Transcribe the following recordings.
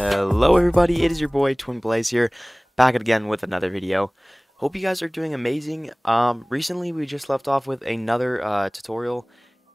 Hello everybody, it is your boy TwinPlayz here, back again with another video. Hope you guys are doing amazing. Um, recently we just left off with another uh, tutorial,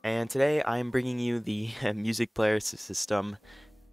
and today I am bringing you the music player system,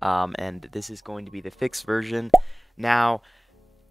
um, and this is going to be the fixed version. Now,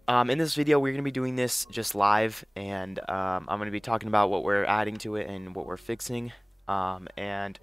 um, in this video we're going to be doing this just live, and um, I'm going to be talking about what we're adding to it and what we're fixing, um, and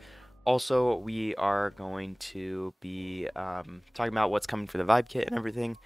also, we are going to be um, talking about what's coming for the Vibe Kit and everything.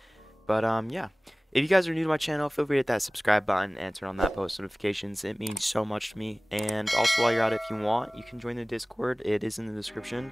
But um, yeah, if you guys are new to my channel, feel free to hit that subscribe button and turn on that post notifications. It means so much to me. And also, while you're out, if you want, you can join the Discord. It is in the description.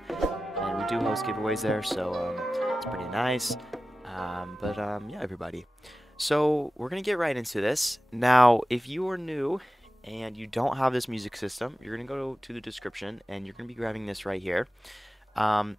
And we do host giveaways there, so um, it's pretty nice. Um, but um, yeah, everybody. So we're going to get right into this. Now, if you are new and you don't have this music system, you're going to go to the description and you're going to be grabbing this right here. Um,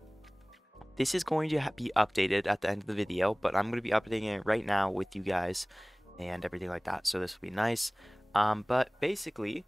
this is going to be updated at the end of the video, but I'm going to be updating it right now with you guys and everything like that. So this will be nice. Um, but basically,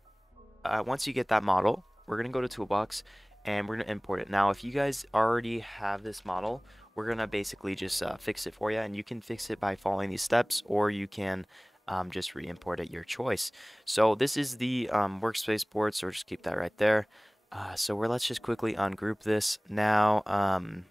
uh, once you get that model, we're going to go to Toolbox and we're going to import it. Now, if you guys already have this model, we're going to basically just uh, fix it for you. And you can fix it by following these steps or you can um, just re-import at your choice. So this is the um, workspace board, so just keep that right there. Uh, so we're, let's just quickly ungroup this. Now, um,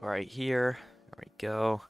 go right here. There we go.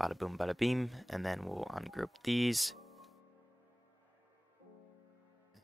Bada boom, bada beam. And then we'll ungroup these.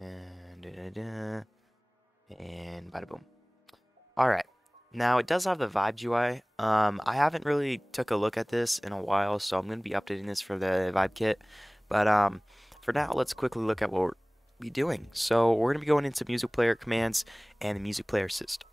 And, da -da -da, and bada boom. All right. Now, it does have the Vibe UI. Um, I haven't really took a look at this in a while, so I'm going to be updating this for the Vibe Kit. But um, for now, let's quickly look at what we're be doing. So we're going to be going into music player commands and the music player system.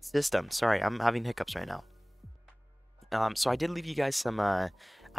System. Sorry, I'm having hiccups right now. Um, so I did leave you guys some uh,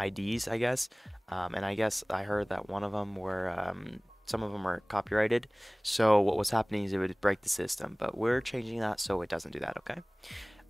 IDs, I guess. Um, and I guess I heard that one of them were um, some of them are copyrighted. So what was happening is it would break the system, but we're changing that so it doesn't do that, okay?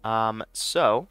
Um, so,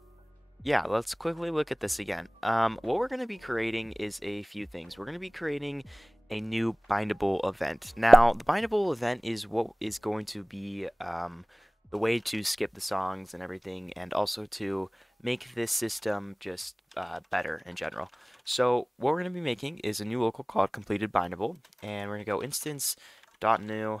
yeah, let's quickly look at this again. Um, what we're going to be creating is a few things. We're going to be creating a new bindable event. Now, the bindable event is what is going to be um, the way to skip the songs and everything, and also to make this system just uh, better in general. So what we're going to be making is a new local called completed bindable, and we're going to go instance dot new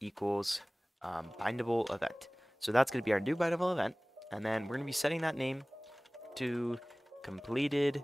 equals um, bindable event. So that's going to be our new bindable event, and then we're going to be setting that name to completed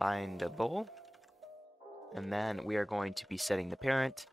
bindable, and then we are going to be setting the parent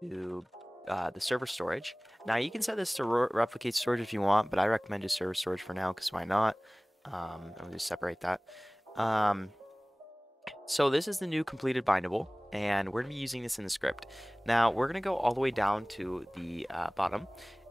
to uh, the server storage. Now you can set this to replicate storage if you want, but I recommend just server storage for now because why not? Um, I'll just separate that. Um, so this is the new completed bindable, and we're to be using this in the script. Now we're going to go all the way down to the uh, bottom,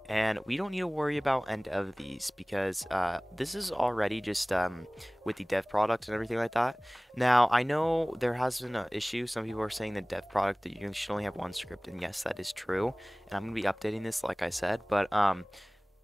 and we don't need to worry about end of these because uh, this is already just um, with the dev product and everything like that. Now, I know there has been an issue. Some people are saying the dev product that you should only have one script, and yes, that is true. And I'm going to be updating this, like I said, but um,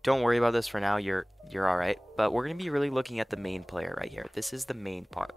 don't worry about this for now. You're you're all right. But we're going to be really looking at the main player right here. This is the main part.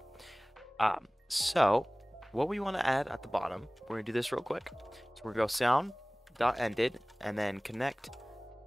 Um, so what we want to add at the bottom, we're going to do this real quick. So we're going to go sound dot ended and then connect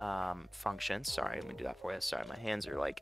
um, functions. Sorry, let me do that for you. Sorry, my hands are like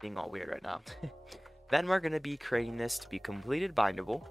being all weird right now. then we're going to be creating this to be completed bindable.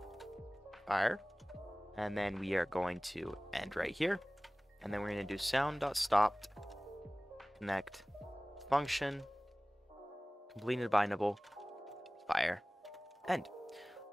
Fire. And then we are going to end right here. And then we're going to do sound.stopped connect function completed bindable fire end.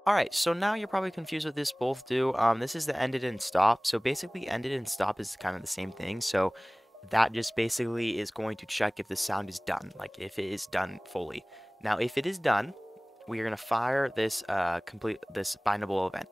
Alright, so now you're probably confused what this both do. Um, this is the ended and stop. So basically ended and stop is kind of the same thing. So that just basically is going to check if the sound is done, like if it is done fully. Now, if it is done, we are going to fire this uh, complete this bindable event.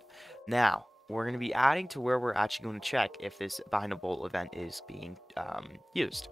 Now, we're going to be adding to where we're actually going to check if this bindable event is being um, used.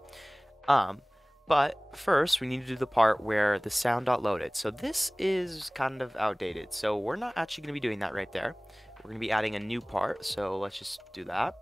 Um, but first, we need to do the part where the sound.loaded. So this is kind of outdated. So we're not actually going to be doing that right there. We're going to be adding a new part. So let's just do that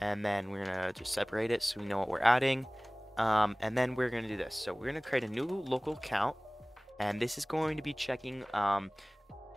and then we're gonna just separate it so we know what we're adding um, and then we're gonna do this so we're gonna create a new local count and this is going to be checking um,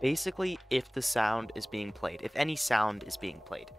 basically if the sound is being played if any sound is being played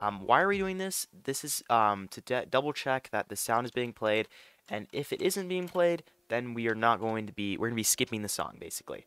um, why are we doing this this is um, to double check that the sound is being played And if it isn't being played, then we are not going to be, we're to be skipping the song, basically.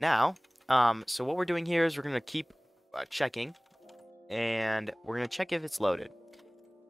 Now, um, so what we're doing here is we're to keep uh, checking, and we're to check if it's loaded.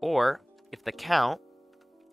Or, if the count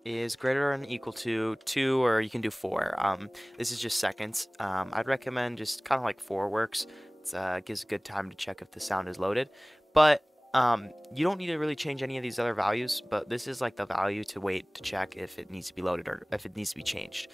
is greater than or equal to 2, or you can do 4. Um, this is just seconds. Um, I'd recommend just kind of like 4 works. It uh, gives a good time to check if the sound is loaded. But um, you don't need to really change any of these other values, but this is like the value to wait to check if it needs to be loaded or if it needs to be changed.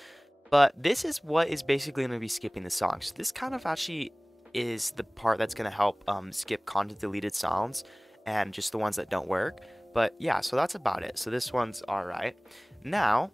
But this is what is basically going to be skipping the song. So this kind of actually is the part that's going to help um, skip content deleted sounds and just the ones that don't work. But yeah, so that's about it. So this one's all right. Now,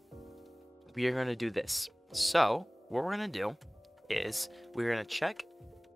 we are going to do this. So what we're going to do is we're going to check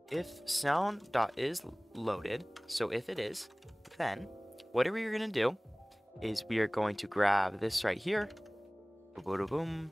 if sound.is loaded. So if it is, then whatever you're going to do is we are going to grab this right here. Boom, boom,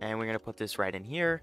and we're going to put this right in here.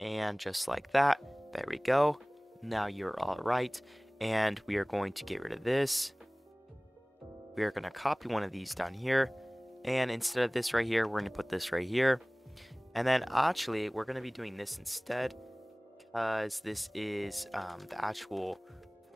And just like that. There we go. Now you're all right. And we are going to get rid of this we are going to copy one of these down here. And instead of this right here, we're going to put this right here. And then actually, we're going to be doing this instead because this is um, the actual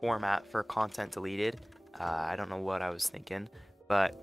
format for content deleted. Uh, I don't know what I was thinking, but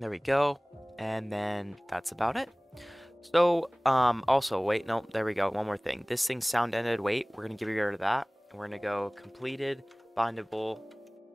there we go. And then that's about it. So, um, also, wait, no, there we go. One more thing. This thing sound ended wait. We're going to give you rid of that. And we're going to go completed, bindable,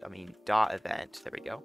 I mean, dot event. There we go.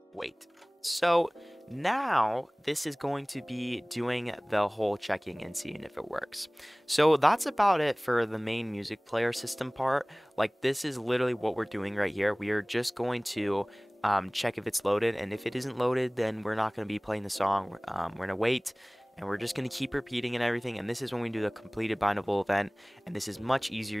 Wait. So now this is going to be doing the whole checking and seeing if it works. So that's about it for the main music player system part. Like this is literally what we're doing right here. We are just going to um, check if it's loaded. And if it isn't loaded, then we're not going to be playing the song. Um, we're going to wait and we're just going to keep repeating and everything and this is when we do the completed bindable event and this is much easier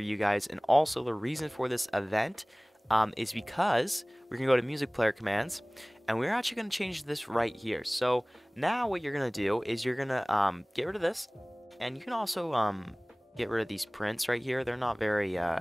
you guys and also the reason for this event um, is because we're going to go to music player commands and we're actually going to change this right here. So now what you're going to do is you're going to um, get rid of this and you can also um, get rid of these prints right here. They're not very uh,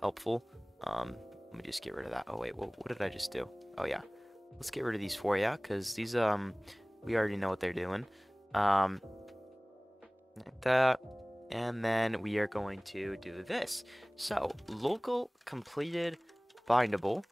helpful. Um, let me just get rid of that. Oh wait, what, what did I just do? Oh yeah, let's get rid of these for you because these um we already know what they're doing. Um, like that. And then we are going to do this. So local completed bindable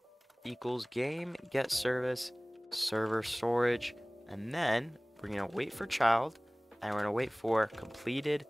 equals game get service server storage and then we're going to wait for child and we're going to wait for completed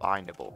bindable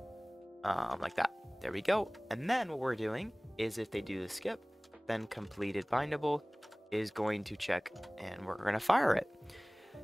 um, like that. There we go. And then what we're doing is if they do the skip then completed bindable is going to check and we're going to fire it.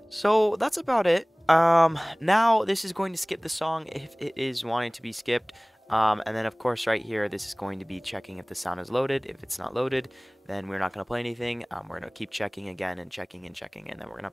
So that's about it. Um now this is going to skip the song if it is wanting to be skipped um, and then of course right here, this is going to be checking if the sound is loaded. If it's not loaded, then we're not going to play anything. Um, we're going to keep checking again and checking and checking, and then we're going to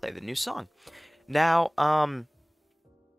play the new song. Now, um,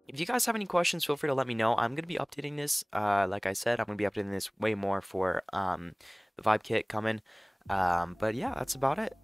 if you guys have any questions, feel free to let me know. I'm going to be updating this. Uh, like I said, I'm going to be updating this way more for um, the Vibe Kit coming. Um, but yeah, that's about it.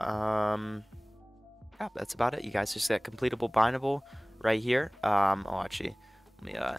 Um, yeah, that's about it. You guys just get completable bindable right here. Um, oh, actually, let me uh,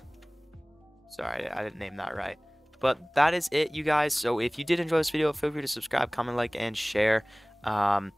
Sorry, I didn't name that right. But that is it, you guys. So if you did enjoy this video, feel free to subscribe, comment, like, and share. Um,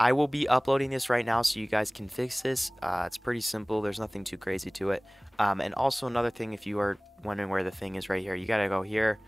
I will be uploading this right now so you guys can fix this. Uh, it's pretty simple. There's nothing too crazy to it. Um, and also another thing, if you are wondering where the thing is right here, you got to go here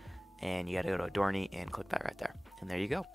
and you got to go to Adornee and click that right there. And there you go.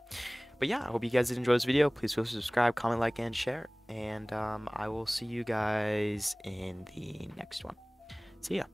But yeah, I hope you guys did enjoy this video. Please feel free to subscribe, comment, like, and share. And um, I will see you guys in the next one. See ya.